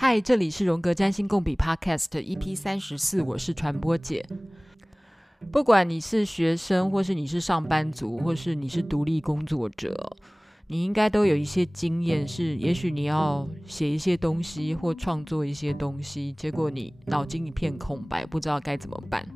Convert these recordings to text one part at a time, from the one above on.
嗨，这里是荣格占星共笔 Podcast EP 三十四，我是传播姐。不管你是学生，或是你是上班族，或是你是独立工作者，你应该都有一些经验，是也许你要写一些东西或创作一些东西，结果你脑筋一片空白，不知道该怎么办。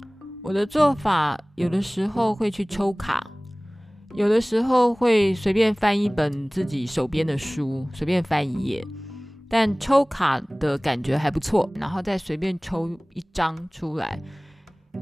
我的做法有的时候会去抽卡，有的时候会随便翻一本自己手边的书，随便翻一页。但抽卡的感觉还不错，然后再随便抽一张出来，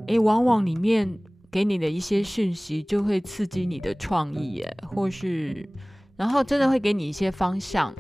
诶，往往里面给你的一些讯息就会刺激你的创意，耶，或是，然后真的会给你一些方向，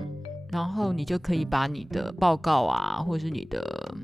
然后你就可以把你的报告啊，或是你的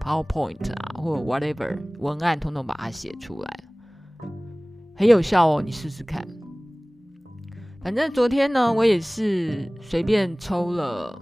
PowerPoint 啊，或者 whatever 文案，统统把它写出来，很有效哦，你试试看。反正昨天呢，我也是随便抽了。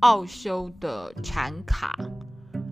奥修的禅卡，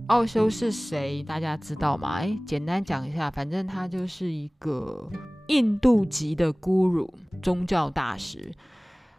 奥修是谁？大家知道吗？哎，简单讲一下，反正他就是一个印度籍的 guru 宗教大师。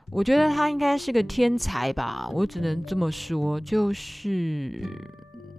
我觉得他应该是个天才吧，我只能这么说，就是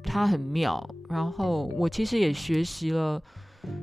他很妙。然后我其实也学习了。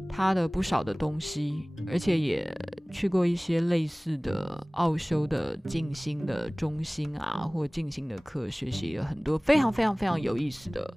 他的不少的东西，而且也去过一些类似的奥修的静心的中心啊，或静心的课，学习了很多非常非常非常有意思的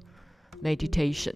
meditation。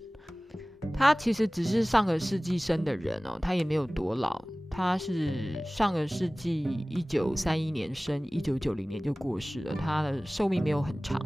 他其实只是上个世纪生的人哦，他也没有多老，他是上个世纪一九三一年生，一九九零年就过世了，他的寿命没有很长。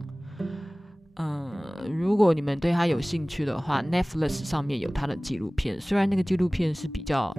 嗯，如果你们对他有兴趣的话，Netflix 上面有他的纪录片。虽然那个纪录片是比较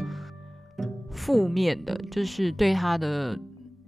负面的，就是对他的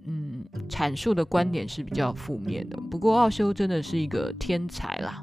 嗯阐述的观点是比较负面的。不过奥修真的是一个天才啦。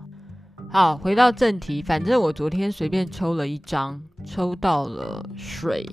好，回到正题，反正我昨天随便抽了一张，抽到了水，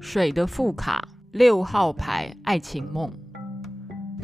水的副卡六号牌爱情梦。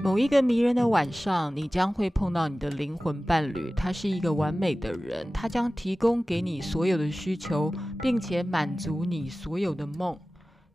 某一个迷人的晚上，你将会碰到你的灵魂伴侣。他是一个完美的人，他将提供给你所有的需求，并且满足你所有的梦，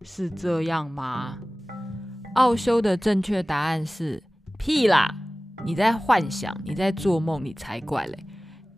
是这样吗？奥修的正确答案是屁啦！你在幻想，你在做梦，你才怪嘞！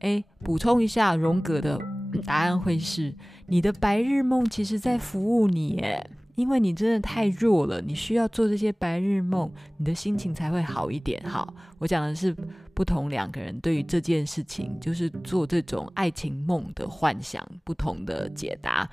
诶，补充一下，荣格的答案会是你的白日梦，其实在服务你耶。因为你真的太弱了，你需要做这些白日梦，你的心情才会好一点。好，我讲的是不同两个人对于这件事情，就是做这种爱情梦的幻想，不同的解答。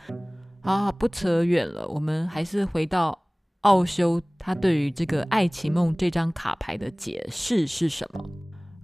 好，不扯远了，我们还是回到奥修，他对于这个爱情梦这张卡牌的解释是什么？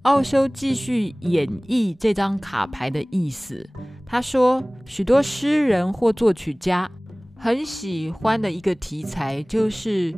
奥修继续演绎这张卡牌的意思，他说，许多诗人或作曲家。很喜欢的一个题材就是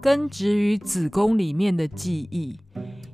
根植于子宫里面的记忆，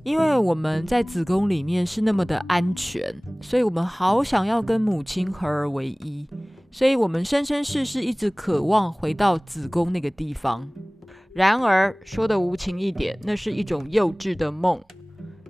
因为我们在子宫里面是那么的安全，所以我们好想要跟母亲合而为一，所以我们生生世世一直渴望回到子宫那个地方。然而说的无情一点，那是一种幼稚的梦。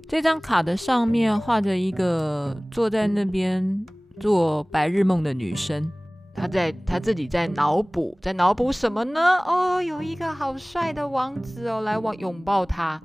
这张卡的上面画着一个坐在那边做白日梦的女生。他在他自己在脑补，在脑补什么呢？哦，有一个好帅的王子哦，来往拥抱他。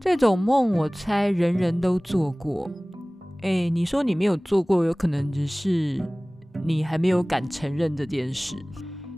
这种梦，我猜人人都做过。诶，你说你没有做过，有可能只是你还没有敢承认这件事。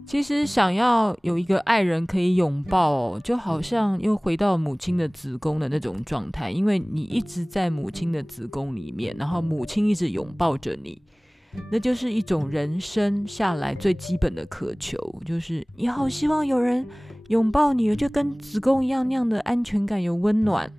其实想要有一个爱人可以拥抱哦，就好像又回到母亲的子宫的那种状态，因为你一直在母亲的子宫里面，然后母亲一直拥抱着你。那就是一种人生下来最基本的渴求，就是你好希望有人拥抱你，就跟子宫一样那样的安全感有温暖。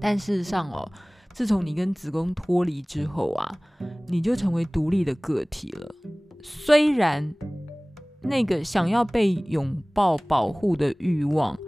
但事实上哦，自从你跟子宫脱离之后啊，你就成为独立的个体了。虽然那个想要被拥抱、保护的欲望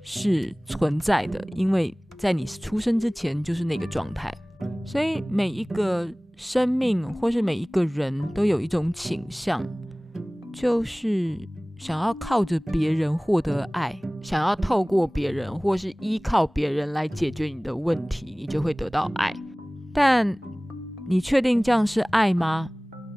是存在的，因为在你出生之前就是那个状态，所以每一个。生命或是每一个人都有一种倾向，就是想要靠着别人获得爱，想要透过别人或是依靠别人来解决你的问题，你就会得到爱。但你确定这样是爱吗？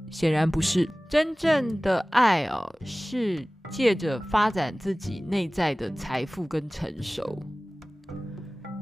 显然不是。真正的爱哦，是借着发展自己内在的财富跟成熟。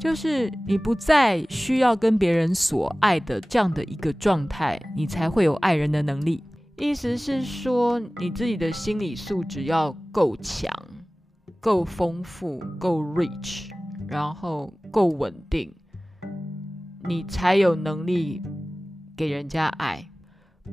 就是你不再需要跟别人索爱的这样的一个状态，你才会有爱人的能力。意思是说，你自己的心理素质要够强、够丰富、够 rich，然后够稳定，你才有能力给人家爱。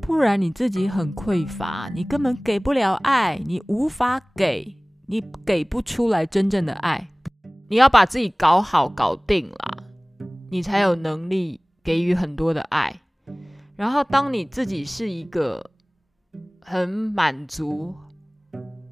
不然你自己很匮乏，你根本给不了爱，你无法给，你给不出来真正的爱。你要把自己搞好、搞定啦，你才有能力给予很多的爱。然后，当你自己是一个很满足、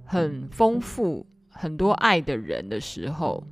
很丰富、很多爱的人的时候，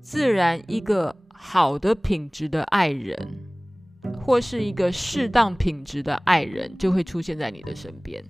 自然一个好的品质的爱人。或是一个适当品质的爱人，就会出现在你的身边，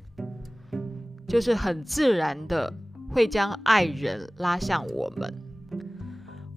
就是很自然的会将爱人拉向我们。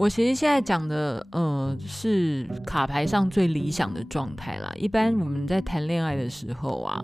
我其实现在讲的，呃，是卡牌上最理想的状态啦。一般我们在谈恋爱的时候啊，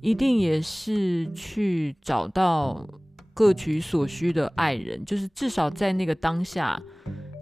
一定也是去找到各取所需的爱人，就是至少在那个当下，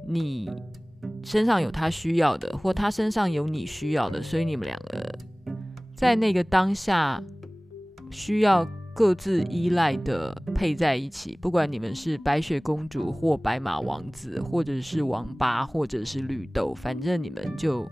你。身上有他需要的，或他身上有你需要的，所以你们两个在那个当下需要各自依赖的配在一起。不管你们是白雪公主或白马王子，或者是王八，或者是绿豆，反正你们就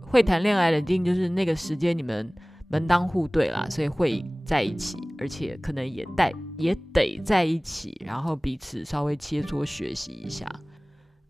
会谈恋爱的，一定就是那个时间你们门当户对啦，所以会在一起，而且可能也带也得在一起，然后彼此稍微切磋学习一下。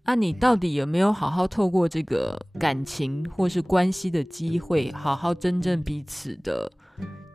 啊，你到底有没有好好透过这个感情或是关系的机会，好好真正彼此的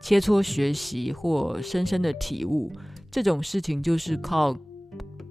切磋学习或深深的体悟？这种事情就是靠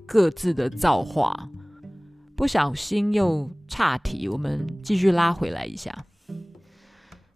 各自的造化。不小心又岔题，我们继续拉回来一下。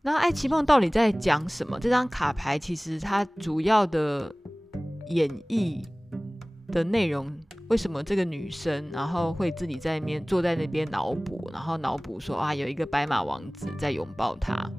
那爱奇梦到底在讲什么？这张卡牌其实它主要的演绎的内容。为什么这个女生然后会自己在那边坐在那边脑补，然后脑补说啊，有一个白马王子在拥抱她。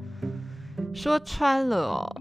说穿了，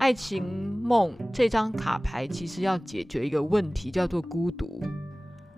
爱情梦这张卡牌其实要解决一个问题，叫做孤独。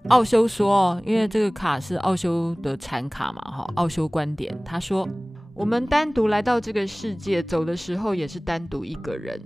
奥修说，因为这个卡是奥修的禅卡嘛，哈，奥修观点，他说我们单独来到这个世界，走的时候也是单独一个人。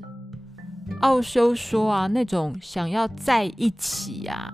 奥修说啊，那种想要在一起呀。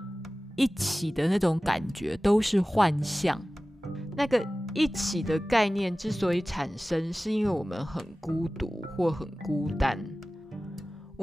一起的那种感觉都是幻象。那个一起的概念之所以产生，是因为我们很孤独或很孤单。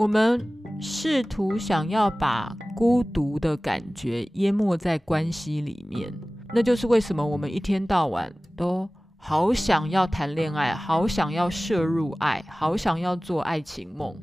我们试图想要把孤独的感觉淹没在关系里面，那就是为什么我们一天到晚都好想要谈恋爱，好想要摄入爱，好想要做爱情梦。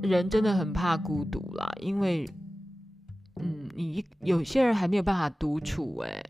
人真的很怕孤独啦，因为。嗯，你有些人还没有办法独处哎，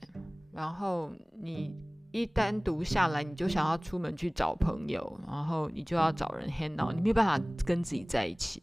然后你一单独下来，你就想要出门去找朋友，然后你就要找人 hang out，你没有办法跟自己在一起。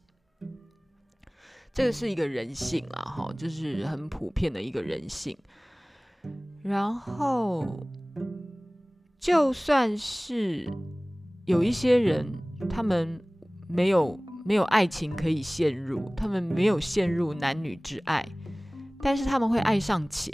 这个是一个人性啦，哈，就是很普遍的一个人性。然后，就算是有一些人，他们没有。没有爱情可以陷入，他们没有陷入男女之爱，但是他们会爱上钱，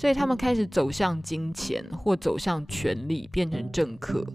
所以他们开始走向金钱或走向权力，变成政客。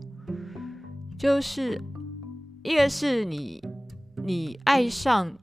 就是一个是你，你爱上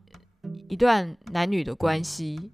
一段男女的关系，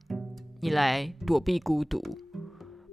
你来躲避孤独，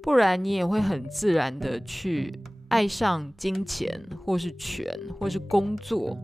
不然你也会很自然的去爱上金钱，或是权，或是工作，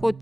或。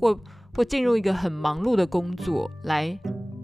或或进入一个很忙碌的工作来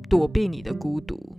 躲避你的孤独，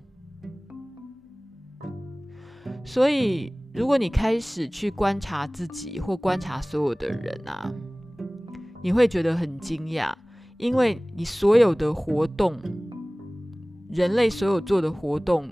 所以如果你开始去观察自己或观察所有的人啊，你会觉得很惊讶，因为你所有的活动，人类所有做的活动，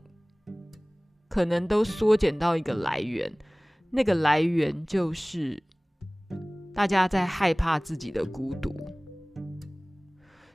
可能都缩减到一个来源，那个来源就是大家在害怕自己的孤独。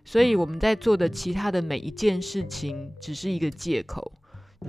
所以我们在做的其他的每一件事情，只是一个借口。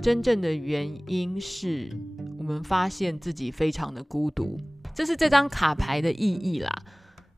真正的原因是我们发现自己非常的孤独，这是这张卡牌的意义啦。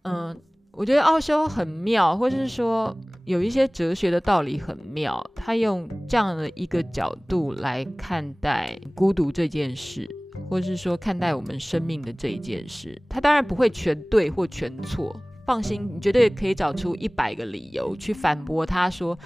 嗯，我觉得奥修很妙，或是说有一些哲学的道理很妙，他用这样的一个角度来看待孤独这件事，或是说看待我们生命的这一件事。他当然不会全对或全错，放心，你绝对可以找出一百个理由去反驳他说。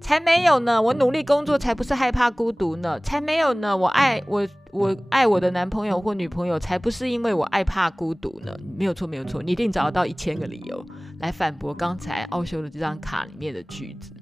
才没有呢！我努力工作才不是害怕孤独呢！才没有呢！我爱我我爱我的男朋友或女朋友，才不是因为我爱怕孤独呢！没有错，没有错，你一定找得到一千个理由来反驳刚才奥修的这张卡里面的句子。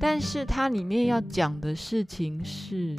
但是它里面要讲的事情是，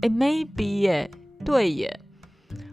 哎，maybe 耶，对耶，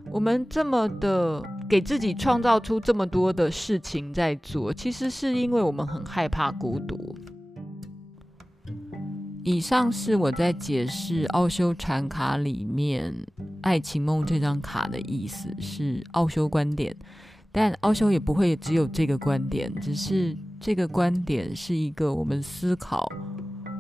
我们这么的给自己创造出这么多的事情在做，其实是因为我们很害怕孤独。以上是我在解释奥修禅卡里面爱情梦这张卡的意思，是奥修观点，但奥修也不会只有这个观点，只是这个观点是一个我们思考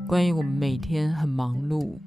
关于我们每天很忙碌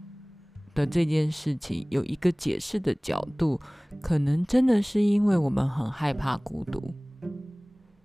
的这件事情有一个解释的角度，可能真的是因为我们很害怕孤独，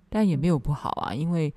但也没有不好啊，因为。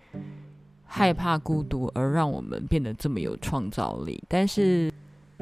害怕孤独而让我们变得这么有创造力，但是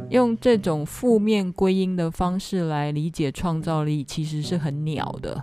用这种负面归因的方式来理解创造力，其实是很鸟的，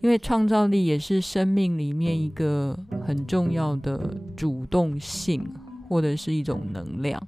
因为创造力也是生命里面一个很重要的主动性，或者是一种能量。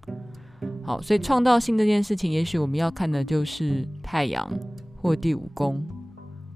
好，所以创造性这件事情，也许我们要看的就是太阳或第五宫，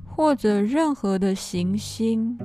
或者任何的行星。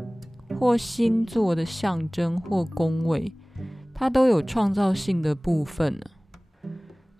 或星座的象征或宫位，它都有创造性的部分呢。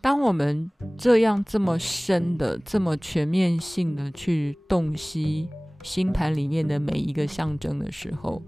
当我们这样这么深的、这么全面性的去洞悉星盘里面的每一个象征的时候，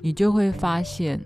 你就会发现，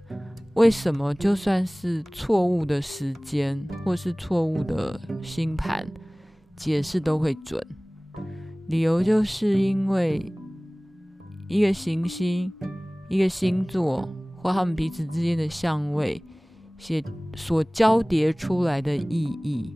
为什么就算是错误的时间或是错误的星盘解释都会准。理由就是因为一个行星。一个星座或他们彼此之间的相位，写所交叠出来的意义，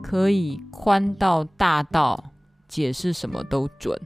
可以宽到大到解释什么都准。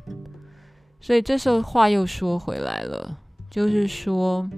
所以这时候话又说回来了，就是说，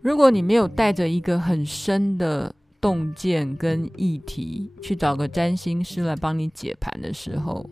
如果你没有带着一个很深的洞见跟议题去找个占星师来帮你解盘的时候，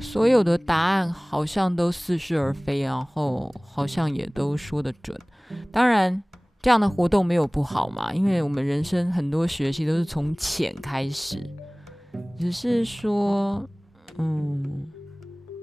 所有的答案好像都似是而非，然后好像也都说得准。当然，这样的活动没有不好嘛，因为我们人生很多学习都是从浅开始。只是说，嗯，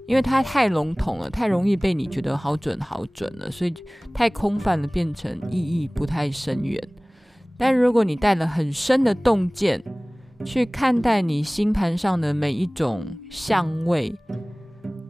因为它太笼统了，太容易被你觉得好准好准了，所以太空泛了，变成意义不太深远。但如果你带了很深的洞见，去看待你星盘上的每一种相位、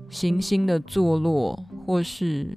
行星的坐落，或是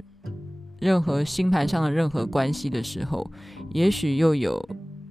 任何星盘上的任何关系的时候，也许又有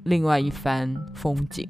另外一番风景。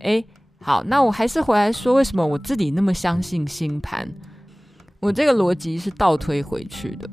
诶，好，那我还是回来说，为什么我自己那么相信星盘？我这个逻辑是倒推回去的，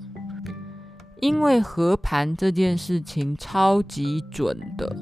因为合盘这件事情超级准的。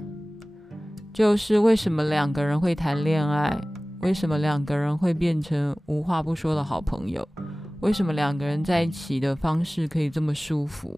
就是为什么两个人会谈恋爱？为什么两个人会变成无话不说的好朋友？为什么两个人在一起的方式可以这么舒服？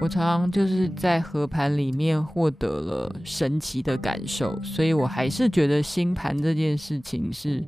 我常常就是在合盘里面获得了神奇的感受，所以我还是觉得星盘这件事情是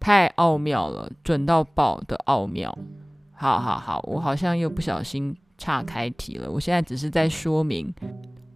太奥妙了，准到爆的奥妙。好好好，我好像又不小心岔开题了。我现在只是在说明。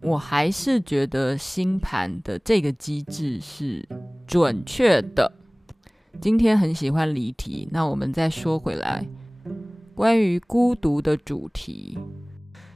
我还是觉得星盘的这个机制是准确的。今天很喜欢离题，那我们再说回来，关于孤独的主题。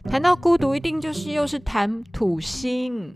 谈到孤独，一定就是又是谈土星。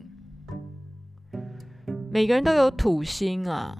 每个人都有土星啊，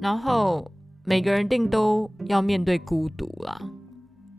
然后每个人定都要面对孤独啦，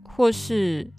或是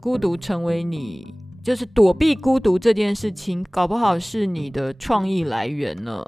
孤独成为你。就是躲避孤独这件事情，搞不好是你的创意来源呢。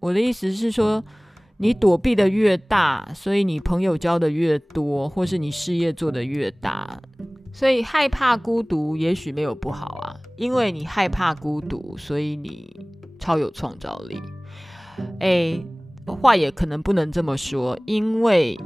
我的意思是说，你躲避的越大，所以你朋友交的越多，或是你事业做的越大。所以害怕孤独也许没有不好啊，因为你害怕孤独，所以你超有创造力。诶，话也可能不能这么说，因为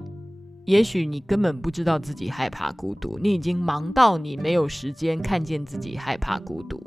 也许你根本不知道自己害怕孤独，你已经忙到你没有时间看见自己害怕孤独。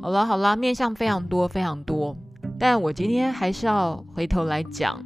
好了好了，面向非常多非常多，但我今天还是要回头来讲，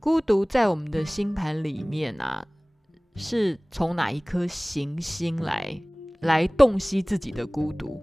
孤独在我们的星盘里面啊，是从哪一颗行星来来洞悉自己的孤独？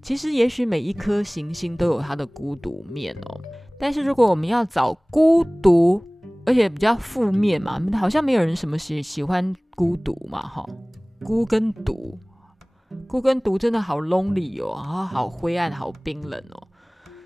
其实，也许每一颗行星都有它的孤独面哦。但是，如果我们要找孤独，而且比较负面嘛，好像没有人什么喜喜欢孤独嘛，哈。孤跟独，孤跟独真的好 lonely 哦，然后好灰暗，好冰冷哦。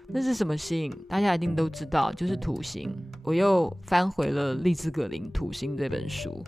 那是什么星？大家一定都知道，就是土星。我又翻回了利兹格林《土星》这本书，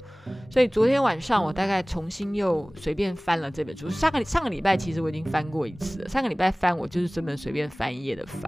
所以昨天晚上我大概重新又随便翻了这本书。上个上个礼拜其实我已经翻过一次了，上个礼拜翻我就是专门随便翻一页的翻。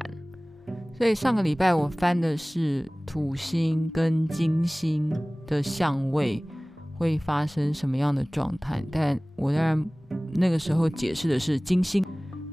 所以上个礼拜我翻的是土星跟金星的相位会发生什么样的状态，但我当然那个时候解释的是金星。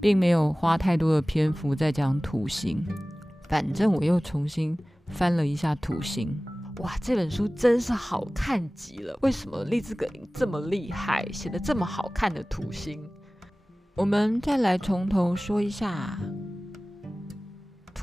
并没有花太多的篇幅在讲土星，反正我又重新翻了一下土星，哇，这本书真是好看极了！为什么丽兹格林这么厉害，写的这么好看的土星？我们再来从头说一下，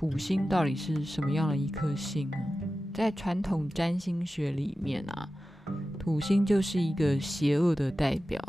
土星到底是什么样的一颗星？在传统占星学里面啊，土星就是一个邪恶的代表，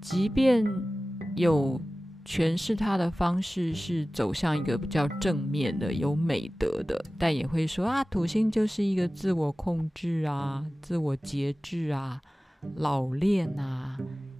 即便有。诠释它的方式是走向一个比较正面的、有美德的，但也会说啊，土星就是一个自我控制啊、自我节制啊、老练啊、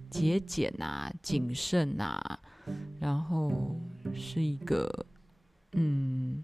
节俭啊、谨慎啊，然后是一个嗯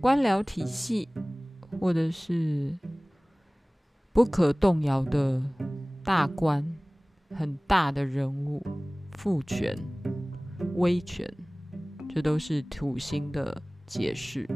官僚体系或者是不可动摇的大官，很大的人物，父权。威权，这都是土星的解释。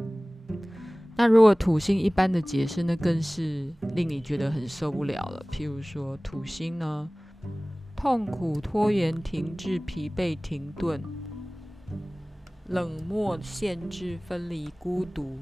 那如果土星一般的解释，那更是令你觉得很受不了了。譬如说，土星呢，痛苦、拖延、停滞、疲惫、停顿、冷漠、限制、分离、孤独、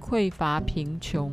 匮乏、贫穷。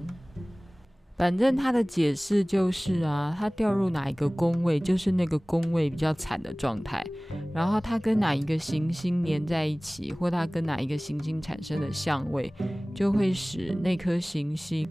反正他的解释就是啊，他掉入哪一个宫位，就是那个宫位比较惨的状态。然后他跟哪一个行星连在一起，或他跟哪一个行星产生的相位，就会使那颗行星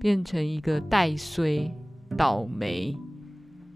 变成一个带衰、倒霉、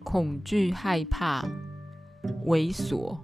恐惧、害怕、猥琐、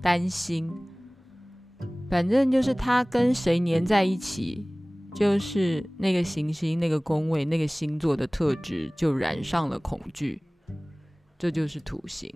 担心。反正就是他跟谁粘在一起。就是那个行星、那个宫位、那个星座的特质，就染上了恐惧，这就是土星。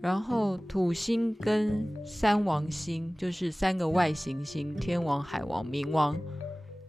然后土星跟三王星，就是三个外行星——天王、海王、冥王，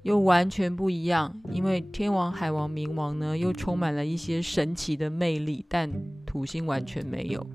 又完全不一样。因为天王、海王、冥王呢，又充满了一些神奇的魅力，但土星完全没有。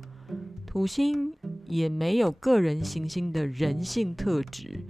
土星也没有个人行星的人性特质。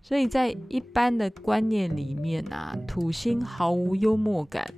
所以在一般的观念里面啊，土星毫无幽默感，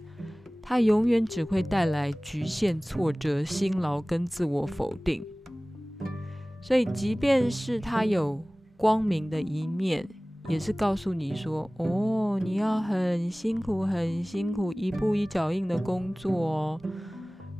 它永远只会带来局限、挫折、辛劳跟自我否定。所以，即便是它有光明的一面，也是告诉你说：“哦，你要很辛苦、很辛苦，一步一脚印的工作哦。”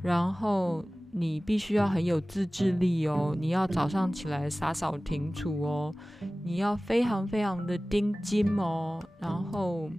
然后。你必须要很有自制力哦，你要早上起来洒扫庭除哦，你要非常非常的盯紧哦，然后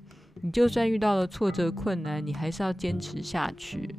你就算遇到了挫折困难，你还是要坚持下去。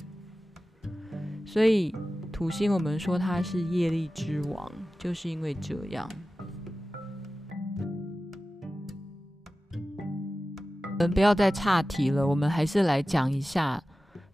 所以土星我们说它是业力之王，就是因为这样。我们不要再岔题了，我们还是来讲一下。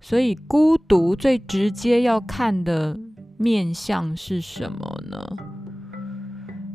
所以孤独最直接要看的面向是什么呢？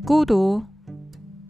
孤独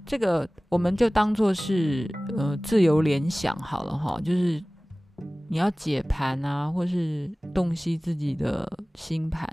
这个我们就当做是呃自由联想好了哈，就是你要解盘啊，或是洞悉自己的星盘，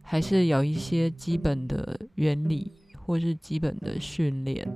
还是有一些基本的原理或是基本的训练。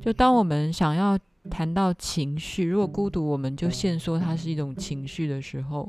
就当我们想要。谈到情绪，如果孤独，我们就先说它是一种情绪的时候，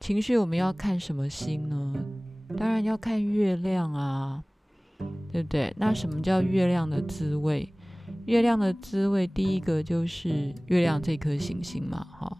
情绪我们要看什么星呢？当然要看月亮啊，对不对？那什么叫月亮的滋味？月亮的滋味，第一个就是月亮这颗行星嘛，哈。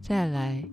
再来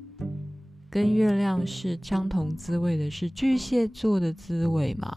跟月亮是相同滋味的是巨蟹座的滋味嘛。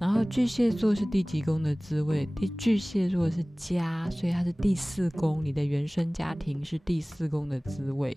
然后巨蟹座是第几宫的滋味？第巨蟹座是家，所以它是第四宫。你的原生家庭是第四宫的滋味。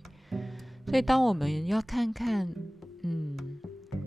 所以当我们要看看，嗯，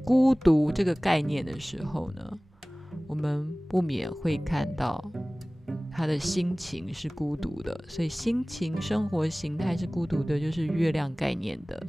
孤独这个概念的时候呢，我们不免会看到他的心情是孤独的。所以心情、生活形态是孤独的，就是月亮概念的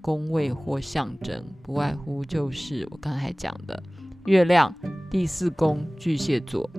宫位或象征，不外乎就是我刚才讲的。月亮第四宫巨蟹座，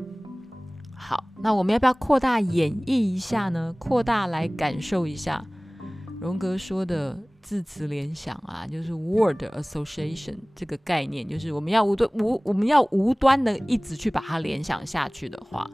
好，那我们要不要扩大演绎一下呢？扩大来感受一下荣格说的字词联想啊，就是 word association 这个概念，就是我们要无端无我们要无端的一直去把它联想下去的话，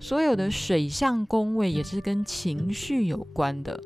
所有的水象宫位也是跟情绪有关的，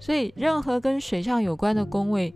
所以任何跟水象有关的宫位。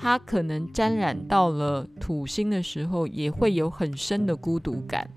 它可能沾染到了土星的时候，也会有很深的孤独感。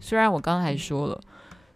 虽然我刚才说了，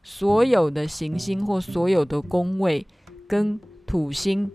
所有的行星或所有的宫位跟土星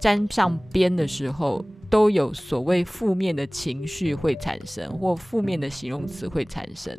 沾上边的时候，都有所谓负面的情绪会产生，或负面的形容词会产生。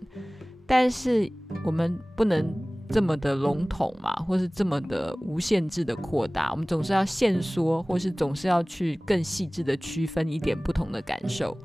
但是我们不能。这么的笼统嘛，或是这么的无限制的扩大，我们总是要限缩，或是总是要去更细致的区分一点不同的感受。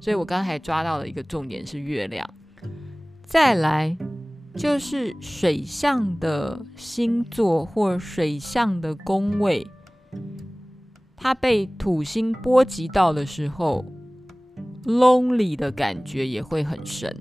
所以我刚才抓到了一个重点是月亮，再来就是水象的星座或水象的宫位，它被土星波及到的时候，lonely 的感觉也会很深。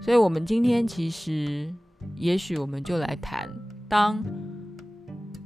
所以我们今天其实。也许我们就来谈，当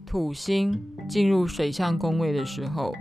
土星进入水象宫位的时候，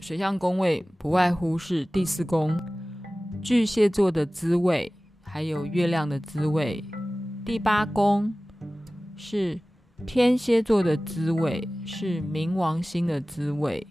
水象宫位不外乎是第四宫巨蟹座的滋味，还有月亮的滋味；第八宫是天蝎座的滋味，是冥王星的滋味。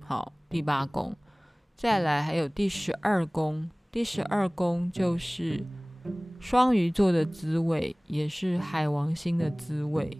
好，第八宫，再来还有第十二宫，第十二宫就是。双鱼座的滋味也是海王星的滋味。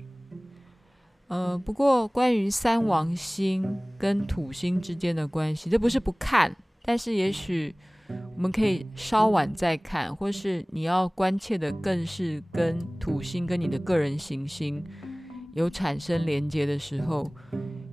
呃，不过关于三王星跟土星之间的关系，这不是不看，但是也许我们可以稍晚再看，或是你要关切的更是跟土星跟你的个人行星有产生连接的时候，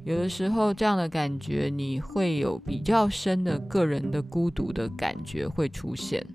有的时候这样的感觉，你会有比较深的个人的孤独的感觉会出现。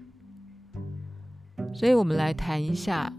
所以，我们来谈一下，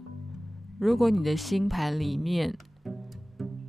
如果你的星盘里面，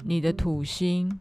你的土星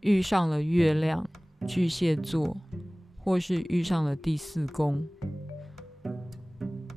遇上了月亮巨蟹座，或是遇上了第四宫，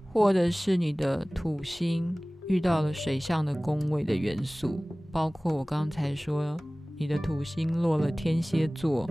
或者是你的土星遇到了水象的宫位的元素，包括我刚才说，你的土星落了天蝎座，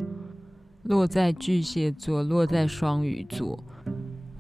落在巨蟹座，落在双鱼座。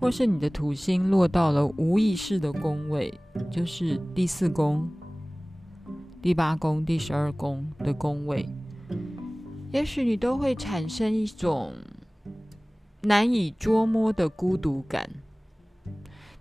或是你的土星落到了无意识的宫位，就是第四宫、第八宫、第十二宫的宫位，也许你都会产生一种难以捉摸的孤独感。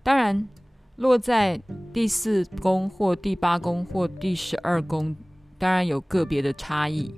当然，落在第四宫或第八宫或第十二宫，当然有个别的差异。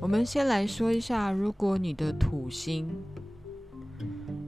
我们先来说一下，如果你的土星。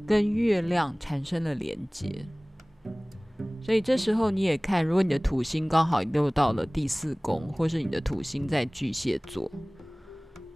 跟月亮产生了连接，所以这时候你也看，如果你的土星刚好又到了第四宫，或是你的土星在巨蟹座，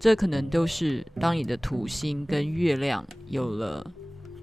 这可能都是当你的土星跟月亮有了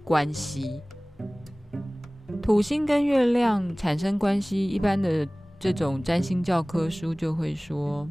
关系。土星跟月亮产生关系，一般的这种占星教科书就会说。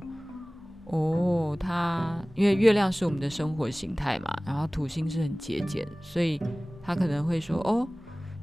哦，他因为月亮是我们的生活形态嘛，然后土星是很节俭，所以他可能会说，哦，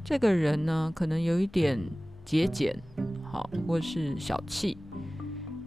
这个人呢，可能有一点节俭，好，或是小气，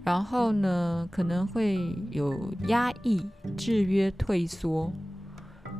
然后呢，可能会有压抑、制约、退缩，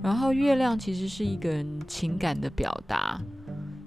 然后月亮其实是一个人情感的表达，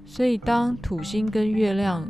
所以当土星跟月亮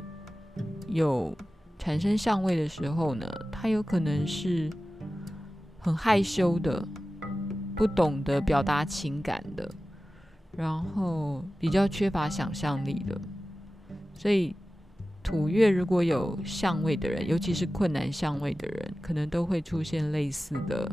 有产生相位的时候呢，它有可能是。很害羞的，不懂得表达情感的，然后比较缺乏想象力的，所以土月如果有相位的人，尤其是困难相位的人，可能都会出现类似的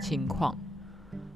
情况。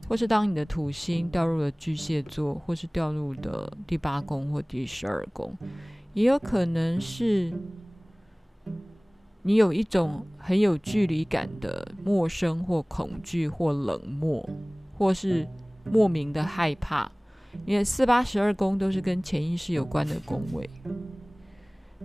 或是当你的土星掉入了巨蟹座，或是掉入了第八宫或第十二宫，也有可能是你有一种很有距离感的陌生或恐惧或冷漠，或是莫名的害怕，因为四八十二宫都是跟潜意识有关的宫位，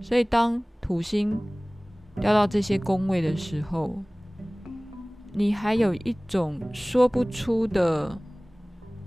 所以当土星掉到这些宫位的时候，你还有一种说不出的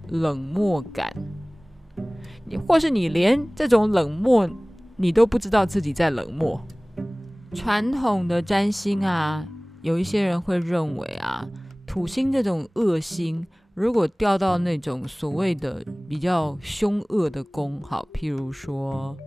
冷漠感，你或是你连这种冷漠，你都不知道自己在冷漠。传统的占星啊，有一些人会认为啊，土星这种恶星，如果掉到那种所谓的比较凶恶的宫，好，譬如说。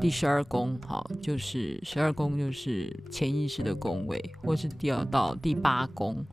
第十二宫，好，就是十二宫就是潜意识的宫位，或是掉到第八宫，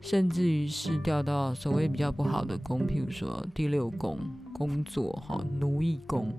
甚至于是掉到所谓比较不好的宫，譬如说第六宫工作，哈，奴役宫，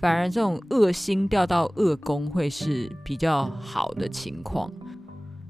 反而这种恶星掉到恶宫会是比较好的情况。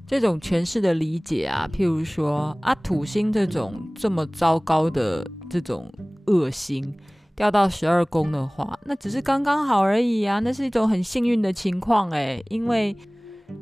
这种诠释的理解啊，譬如说啊，土星这种这么糟糕的这种恶星。掉到十二宫的话，那只是刚刚好而已啊，那是一种很幸运的情况诶，因为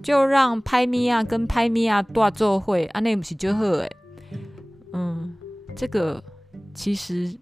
就让拍咪啊跟拍咪啊多做会啊，那不是就好诶。嗯，这个其实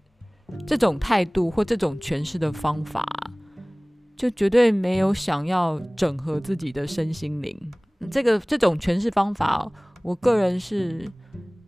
这种态度或这种诠释的方法，就绝对没有想要整合自己的身心灵。这个这种诠释方法，我个人是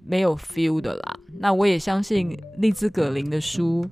没有 feel 的啦。那我也相信丽兹·葛林的书。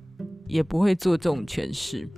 也不会做这种诠释。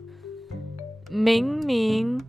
明明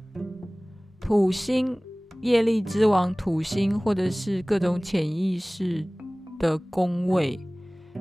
土星、业力之王土星，或者是各种潜意识的宫位，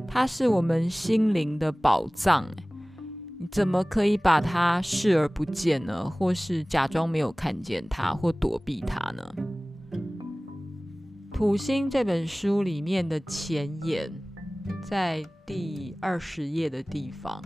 它是我们心灵的宝藏，你怎么可以把它视而不见呢？或是假装没有看见它，或躲避它呢？土星这本书里面的前言，在第二十页的地方。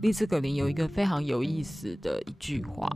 丽兹·葛林有一个非常有意思的一句话，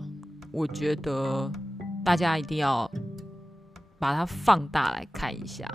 我觉得大家一定要把它放大来看一下。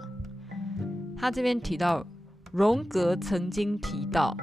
他这边提到，荣格曾经提到，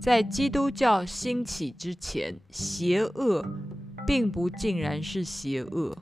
在基督教兴起之前，邪恶并不尽然是邪恶。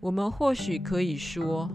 我们或许可以说，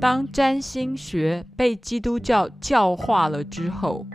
当占星学被基督教教化了之后，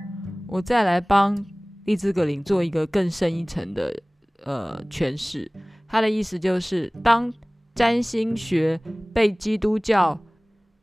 我再来帮。利兹·格林做一个更深一层的呃诠释，他的意思就是，当占星学被基督教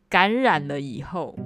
感染了以后，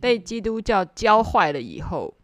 被基督教教坏了以后，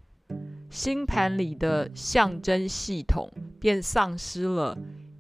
星盘里的象征系统便丧失了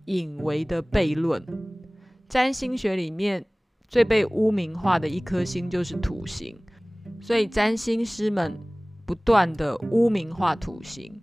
隐微的悖论。占星学里面最被污名化的一颗星就是土星，所以占星师们。不断的污名化土星，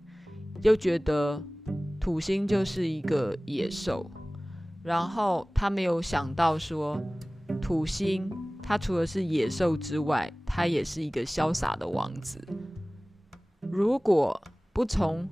就觉得土星就是一个野兽，然后他没有想到说，土星他除了是野兽之外，他也是一个潇洒的王子。如果不从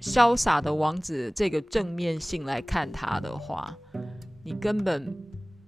潇洒的王子这个正面性来看他的话，你根本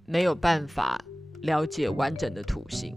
没有办法了解完整的土星。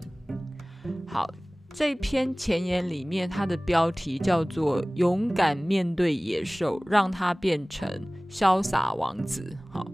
好。这篇前言里面，它的标题叫做“勇敢面对野兽，让它变成潇洒王子”。好，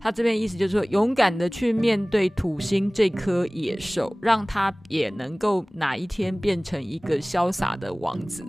他这边意思就是说，勇敢的去面对土星这颗野兽，让他也能够哪一天变成一个潇洒的王子。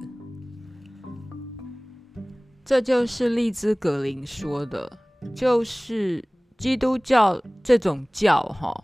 这就是丽兹·格林说的，就是基督教这种教，哈，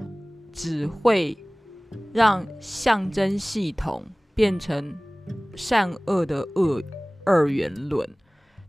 只会。让象征系统变成善恶的恶二元论，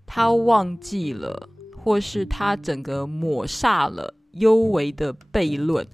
他忘记了，或是他整个抹煞了幽微的悖论。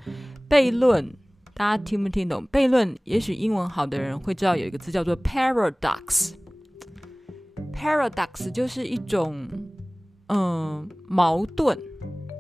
悖论，大家听不听懂？悖论，也许英文好的人会知道有一个字叫做 paradox。paradox 就是一种嗯矛盾，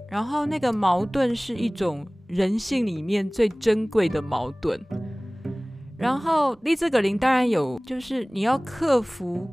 然后那个矛盾是一种。人性里面最珍贵的矛盾，然后利兹·格林当然有，就是你要克服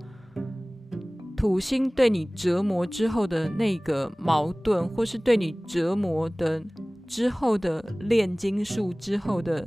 土星对你折磨之后的那个矛盾，或是对你折磨的之后的炼金术之后的，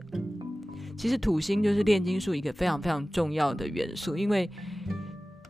其实土星就是炼金术一个非常非常重要的元素，因为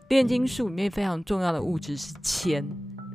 炼金术里面非常重要的物质是铅，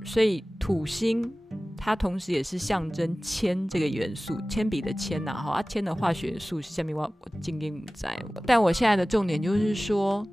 所以土星。它同时也是象征铅这个元素，铅笔的铅呐，哈，啊，铅的化学数是下面我我经验不在。但我现在的重点就是说，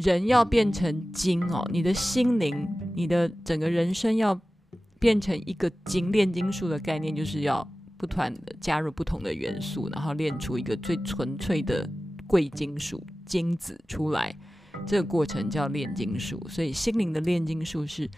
人要变成金哦，你的心灵，你的整个人生要变成一个金炼金术的概念，就是要不断的加入不同的元素，然后炼出一个最纯粹的贵金属金子出来。这个过程叫炼金术，所以心灵的炼金术是。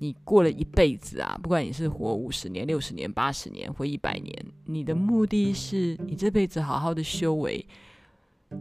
你过了一辈子啊，不管你是活五十年、六十年、八十年或一百年，你的目的是你这辈子好好的修为，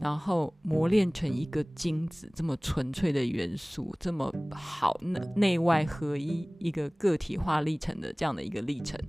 然后磨练成一个金子，这么纯粹的元素，这么好内内外合一一个个体化历程的这样的一个历程，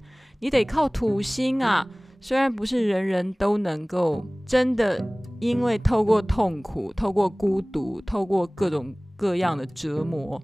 你得靠土星啊。虽然不是人人都能够真的，因为透过痛苦、透过孤独、透过各种各样的折磨。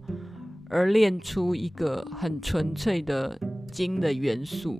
而练出一个很纯粹的金的元素，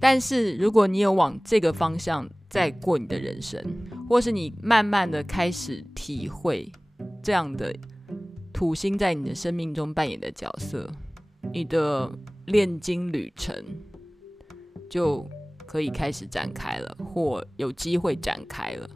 但是如果你有往这个方向再过你的人生，或是你慢慢的开始体会这样的土星在你的生命中扮演的角色，你的炼金旅程就可以开始展开了，或有机会展开了。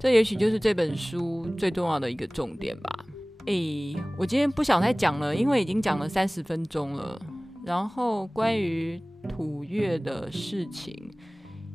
这也许就是这本书最重要的一个重点吧。诶、欸，我今天不想再讲了，因为已经讲了三十分钟了。然后关于土月的事情，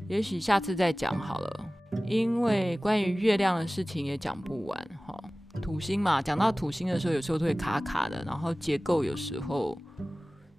也许下次再讲好了。因为关于月亮的事情也讲不完哈。土星嘛，讲到土星的时候，有时候都会卡卡的，然后结构有时候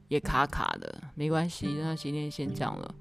也卡卡的，没关系，那今天先讲了。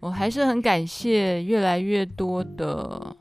我还是很感谢越来越多的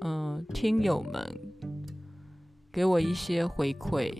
嗯、听友们。给我一些回馈，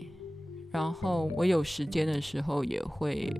然后我有时间的时候也会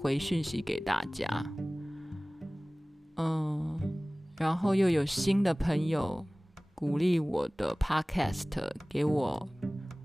回讯息给大家。嗯，然后又有新的朋友鼓励我的 Podcast，给我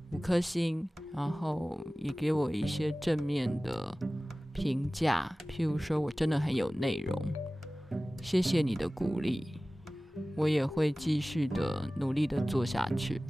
五颗星，然后也给我一些正面的评价，譬如说我真的很有内容，谢谢你的鼓励，我也会继续的努力的做下去。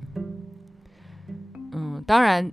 嗯当然，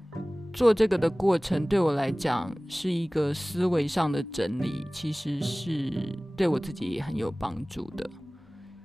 做这个的过程对我来讲是一个思维上的整理，其实是对我自己也很有帮助的。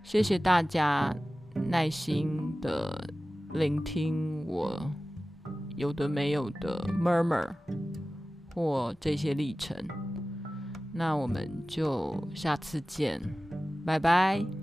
谢谢大家耐心的聆听我有的没有的 murmur 或这些历程。那我们就下次见，拜拜。